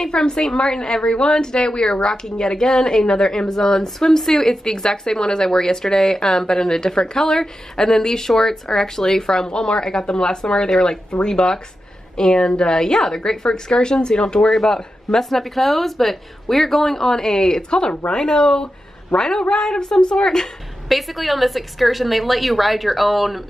morning from St. Martin, everyone. Today we are rocking yet again another Amazon swimsuit. It's the exact same one as I wore yesterday, um, but in a different color. And then these shorts are actually from Walmart. I got them last summer. They were like three bucks. And uh, yeah, they're great for excursions. So you don't have to worry about messing up your clothes. But we're going on a, it's called a rhino, rhino ride of some sort. basically on this excursion they let you ride your own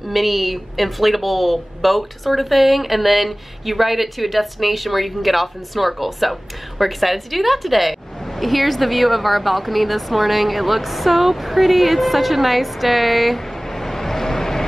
mini inflatable boat sort of thing and then you ride it to a destination where you can get off and snorkel. So we're excited to do that today. Here's the view of our balcony this morning. It looks so pretty. It's such a nice day.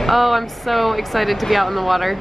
Oh I'm so excited to be out in the water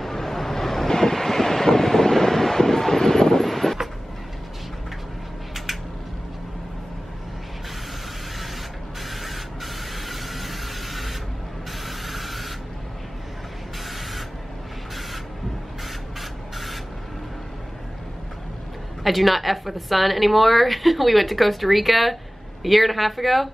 I do not F with the sun anymore. we went to Costa Rica a year and a half ago.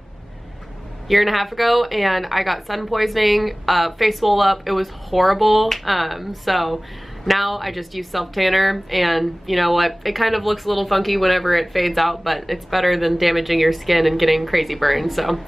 Year and a half ago and I got sun poisoning, uh, face swole up, it was horrible. Um, so now I just use self tanner and you know what, it kind of looks a little funky whenever it fades out but it's better than damaging your skin and getting crazy burns. So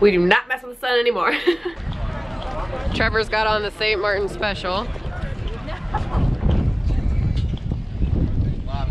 we do not mess with the sun anymore. Trevor's got on the St. Martin special.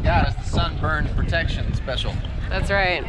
Got is the sunburn protection special. That's right.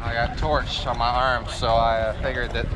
I got torched on my arm, so I uh, figured that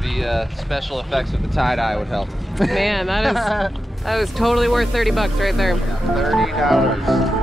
the uh, special effects of the tie-dye would help. Man, that is that was totally worth 30 bucks right there. $30.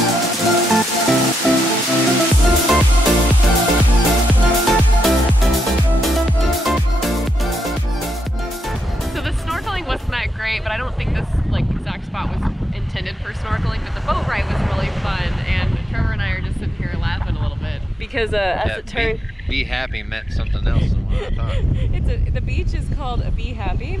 Because uh, as yeah, it turned... Be, be, happy meant something else than what I thought. it's a, the beach is called Be Happy.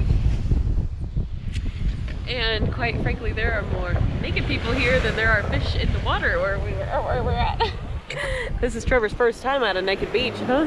And quite frankly, there are more naked people here than there are fish in the water where, we, where we're at. this is Trevor's first time at a naked beach, huh?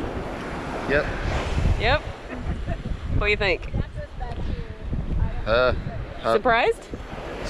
Yep. Yep. What do you think? Uh, uh surprised?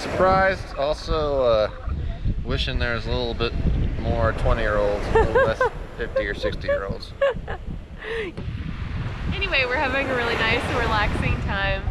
Surprised. Also, uh, wishing there was a little bit more 20 year olds, a little less 50 or 60 year olds. anyway, we're having a really nice, relaxing time.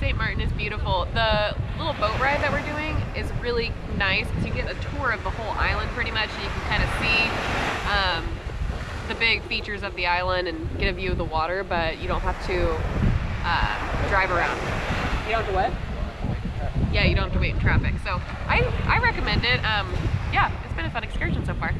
St. Martin is beautiful. The little boat ride that we're doing is really nice because you get a tour of the whole island pretty much and you can kind of see um, the big features of the island and get a view of the water, but you don't have to uh, drive around. You don't have to what? Yeah, you don't have to wait in traffic. So I, I recommend it. Um, yeah, it's been a fun excursion so far.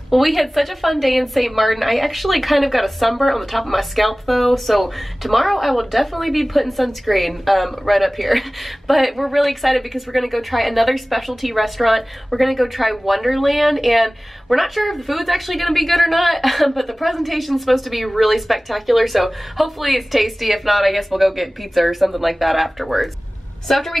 Well, we had such a fun day in St. Martin. I actually kind of got a sunburn on the top of my scalp though, so tomorrow I will definitely be putting sunscreen um, right up here. But we're really excited because we're gonna go try another specialty restaurant. We're gonna go try Wonderland, and we're not sure if the food's actually gonna be good or not, but the presentation's supposed to be really spectacular, so hopefully it's tasty. If not, I guess we'll go get pizza or something like that afterwards. So after we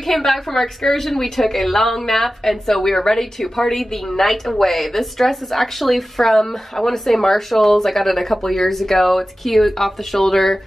came back from our excursion, we took a long nap, and so we were ready to party the night away. This dress is actually from, I want to say Marshalls. I got it a couple years ago. It's cute, off the shoulder,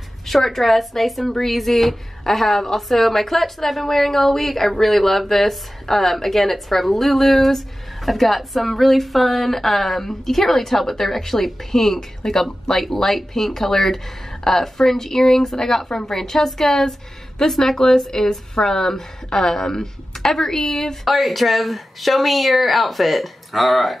short dress, nice and breezy. I have also my clutch that I've been wearing all week. I really love this. Um, again, it's from Lulu's. I've got some really fun, um, you can't really tell, but they're actually pink, like a light, light pink colored uh, fringe earrings that I got from Francesca's. This necklace is from um, Evereve. All right, Trev, show me your outfit. All right.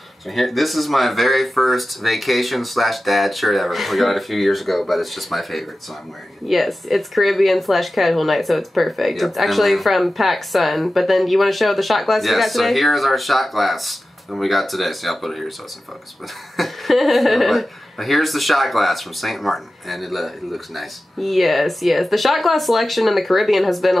So here, this is my very first vacation slash dad shirt ever. We got it a few years ago, but it's just my favorite, so I'm wearing it. Yes, it's Caribbean slash casual night, so it's perfect. Yep, It's actually then- from PacSun, but then you want to show the shot glass we got Yes, so here's our shot glass that we got today. See, I'll put it here so it's in focus. But, but, here's the shot glass from St. Martin, and it, uh, it looks nice. Yes, yes. The shot glass selection in the Caribbean has been a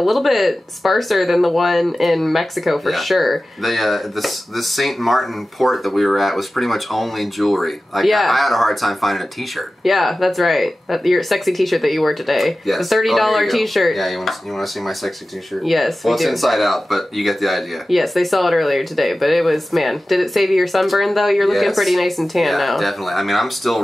little bit sparser than the one in Mexico for Yeah. sure. The uh, this this St. Martin port that we were at was pretty much only jewelry. Like Yeah. I, I had a hard time finding a T-shirt. Yeah, that's right. That, your sexy t-shirt that you wore today. Yes, The thirty Oh, dollar go. t-shirt. Yeah, you want to you want to see my sexy T-shirt? Yes, Well, we it's do. inside out, but you get the idea. Yes, they saw it earlier today, but it was man. Did it save you your sunburn though? You're looking Yes. pretty nice and tan yeah, now. definitely. I mean, I'm still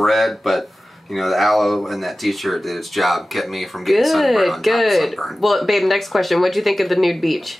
red, but you know, the aloe and that T-shirt did its job, kept me from getting sunburn on Good, good. sunburn. Well, babe, next question. What'd you think of the nude beach?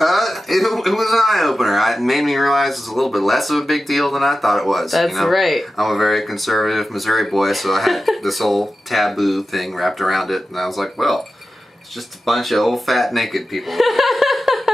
Uh, it, it was an eye opener. It made me realize it's a little bit less of a big deal than I thought it was. That's you know? right. I'm a very conservative Missouri boy, so I had this whole taboo thing wrapped around it, and I was like, well, it's just a bunch of old fat naked people.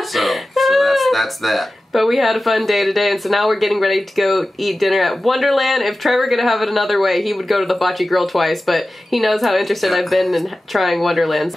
so, so that's that's that. But we had a fun day today, and so now we're getting ready to go eat dinner at Wonderland. If Trevor could have it another way, he would go to the hibachi Grill twice, but he knows how interested I've been in trying Wonderlands.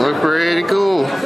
Look pretty cool. Is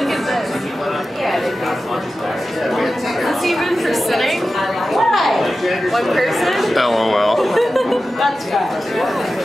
this even for sitting? Why? One person? LOL.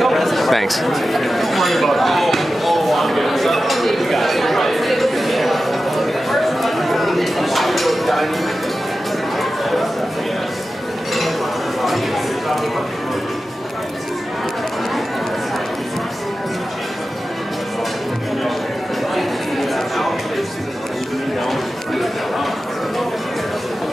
Thanks.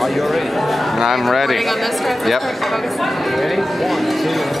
Are you ready? I'm ready. on this Trevor? Yep. Ready? One, two.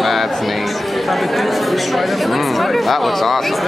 That's neat. Have a taste. Just try them. Mm, that looks awesome. What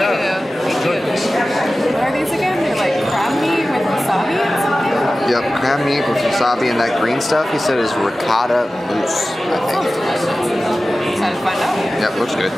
are these again? They're like crab meat with wasabi and something? Yep, crab meat with wasabi and that green stuff. He said is ricotta mousse. I think. Excited to find out. Yep, looks good.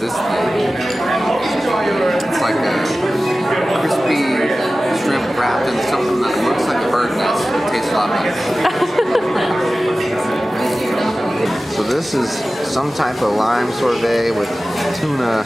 This it's like a crispy shrimp wrapped in something that looks like a bird nest. It tastes a lot better. so this is some type of lime sorbet with tuna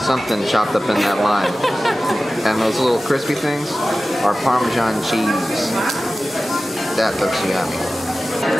something chopped up in that lime. And those little crispy things are Parmesan cheese. That looks yummy.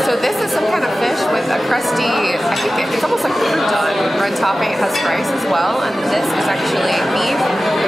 So this is some kind of fish with a crusty, I think it, it's almost like crouton red topping. It has rice as well, and this is actually beef.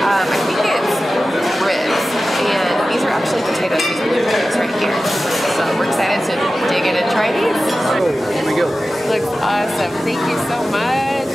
Um, I think it's ribs, and these are actually potatoes. These are blueberries right here. So we're excited to dig in and try these. Here we go. Looks awesome. Thank you so much.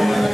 Thank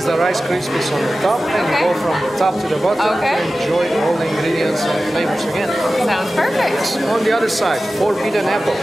you so much. So you place the rice crispies on the top and Okay. go from the top to the bottom Okay. and enjoy all the ingredients and flavors again. Sounds perfect. On the other side, forbidden apple.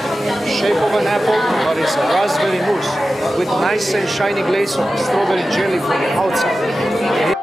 Shape of an apple, but it's a raspberry mousse with nice and shiny glaze of strawberry jelly from the outside.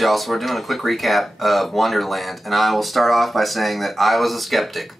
Y'all. So we're doing a quick recap of Wonderland, and I will start off by saying that I was a skeptic,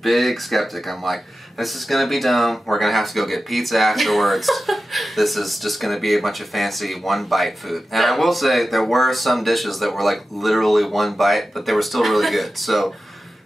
big skeptic. I'm like, this is gonna be dumb. We're gonna have to go get pizza afterwards. this is just gonna be a bunch of fancy one bite food. And I will say there were some dishes that were like literally one bite, but they were still really good. So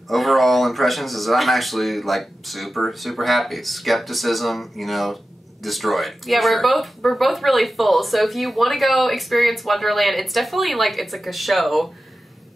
overall impressions is that I'm actually like super super happy. Skepticism, you know, destroyed. Yeah, we're sure. both we're both really full. So if you want to go experience Wonderland, it's definitely like it's like a show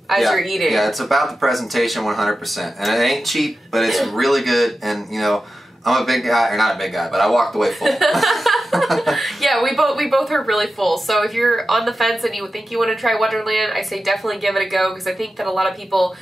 as yeah. you're eating. Yeah, it's about the presentation 100%. And it ain't cheap, but it's really good. And, you know, I'm a big guy, or not a big guy, but I walked away full. Yeah, we both we both are really full. So if you're on the fence and you think you want to try Wonderland, I say definitely give it a go because I think that a lot of people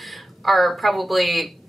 are probably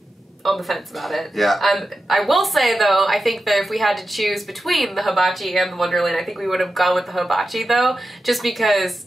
on the fence about it. Yeah. Um, I will say though, I think that if we had to choose between the hibachi and the Wonderland, I think we would have gone with the hibachi though, just because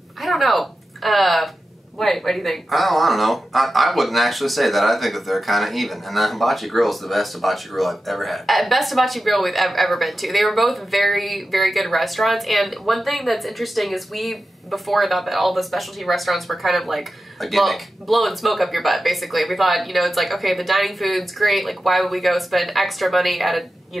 I don't know. Uh, what what do you think? I don't, I don't know. I, I wouldn't actually say that. I think that they're kind of even. And that hibachi grill is the best hibachi grill I've ever had. Uh, best hibachi grill we've ever, ever been to. They were both very, very good restaurants. And one thing that's interesting is we before thought that all the specialty restaurants were kind of like A blow- blowing smoke up your butt. Basically, we thought you know it's like okay, the dining food's great. Like why would we go spend extra money at a you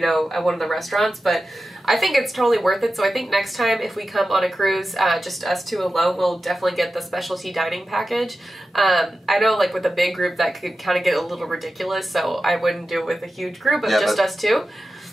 know at one of the restaurants? But I think it's totally worth it. So I think next time if we come on a cruise, uh, just us two alone, we'll definitely get the specialty dining package. Um, I know like with a big group that could kind of get a little ridiculous, so I wouldn't do it with a huge group, but Yeah, just us two.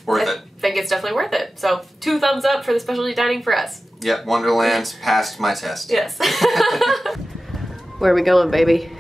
Worth I it. think it's definitely worth it. So two thumbs up for the specialty dining for us. Yep, Wonderland's passed my test. Yes. Where are we going, baby?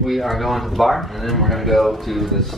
We are going to the bar, and then we're going to go to this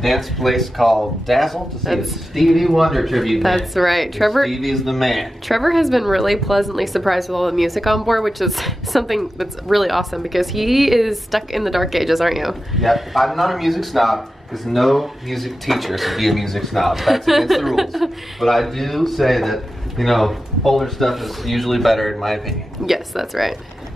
dance place called Dazzle to see That's- a Stevie Wonder tribute. band. That's right. Because Trevor Stevie's the man. Trevor has been really pleasantly surprised with all the music on board, which is something that's really awesome because he is stuck in the dark ages, aren't you? Yep, I'm not a music snob because no music teacher should be a music snob. That's against the rules. But I do say that, you know, older stuff is usually better in my opinion. Yes, that's right.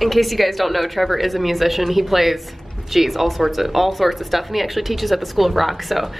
In case you guys don't know, Trevor is a musician. He plays, geez, all sorts of all sorts of stuff, and he actually teaches at the School of Rock. So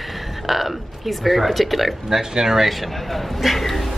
um, he's very right. particular. Next generation.